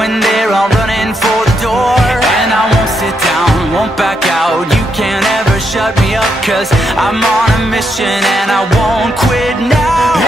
when they're all running for the door. And I won't sit down, won't back out. You can't ever shut me up Cause I'm on a mission and I won't quit now.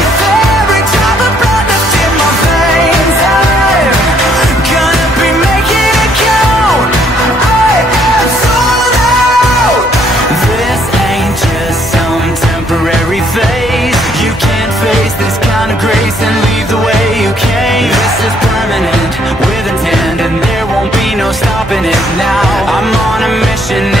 on a mission.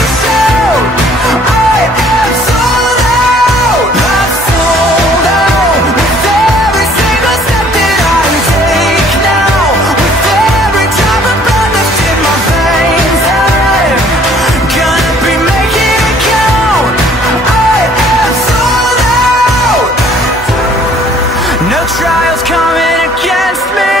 No trials coming against me.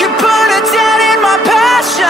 Can put a dent in my passion.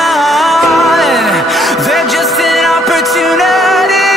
They're just an opportunity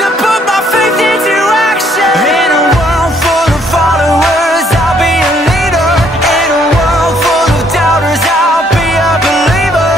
To put my faith into action. In a world full of followers, I'll be a leader. In a world full of doubters, I'll be a believer.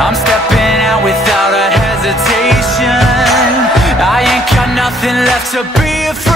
I'm stepping out without a hesitation. I ain't got nothing left to be afraid